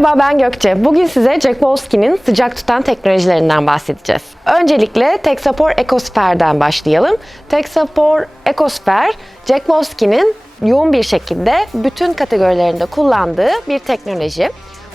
Merhaba ben Gökçe. Bugün size Jack Wolfskin'in sıcak tutan teknolojilerinden bahsedeceğiz. Öncelikle Texapor Ecosphere'den başlayalım. Texapor Ecosphere, Jack Wolfskin'in yoğun bir şekilde bütün kategorilerinde kullandığı bir teknoloji.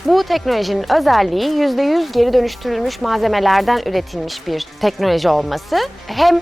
Bu teknolojinin özelliği %100 geri dönüştürülmüş malzemelerden üretilmiş bir teknoloji olması. Hem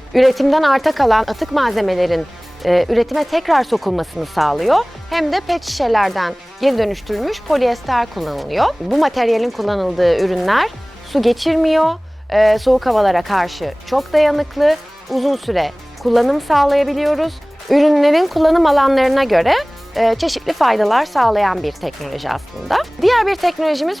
üretimden arta kalan atık malzemelerin e, üretime tekrar sokulmasını sağlıyor. Hem de pet şişelerden geri dönüştürülmüş polyester kullanılıyor. Bu materyalin kullanıldığı ürünler su geçirmiyor, e, soğuk havalara karşı çok dayanıklı, uzun süre kullanım sağlayabiliyoruz. Ürünlerin kullanım alanlarına göre e, çeşitli faydalar sağlayan bir teknoloji aslında. Diğer bir teknolojimiz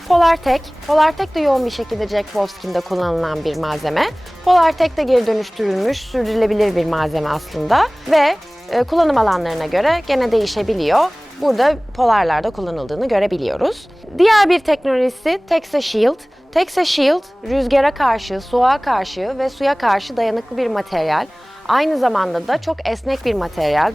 Polartec. Polartec de yoğun bir şekilde Jack Wolfskin'de kullanılan bir malzeme. Polartec de geri dönüştürülmüş, sürdürülebilir bir malzeme aslında ve e, kullanım alanlarına göre gene değişebiliyor. Burada polarlarda kullanıldığını görebiliyoruz. Diğer bir teknolojisi Texa Shield. Texa Shield rüzgara karşı, soğuğa karşı ve suya karşı dayanıklı bir materyal. Aynı zamanda da çok esnek bir materyal.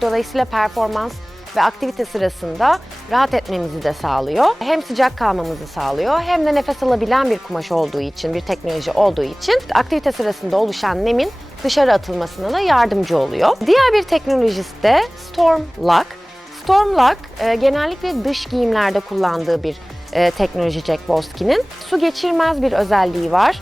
Dolayısıyla performans ve aktivite sırasında rahat etmemizi de sağlıyor. Hem sıcak kalmamızı sağlıyor hem de nefes alabilen bir kumaş olduğu için, bir teknoloji olduğu için aktivite sırasında oluşan nemin dışarı atılmasına da yardımcı oluyor. Diğer bir teknolojisi de Storm Lock. Storm Lock e, genellikle dış giyimlerde kullandığı bir e, teknoloji Jack Wolfskin'in. Su geçirmez bir özelliği var.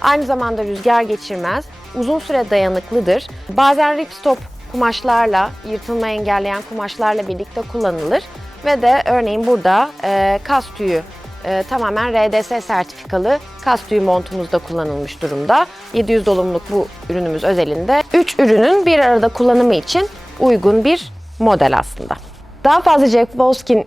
Aynı zamanda rüzgar geçirmez. Uzun süre dayanıklıdır. Bazen ripstop kumaşlarla, yırtılma engelleyen kumaşlarla birlikte kullanılır. Ve de örneğin burada e, kas tüyü e, tamamen RDS sertifikalı kas tüyü montumuzda kullanılmış durumda. 700 dolumluk bu ürünümüz özelinde 3 ürünün bir arada kullanımı için uygun bir model aslında. Daha fazla Jack Wolfskin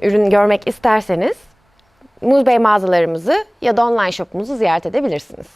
ürün görmek isterseniz Muz Bey mağazalarımızı ya da online shopumuzu ziyaret edebilirsiniz.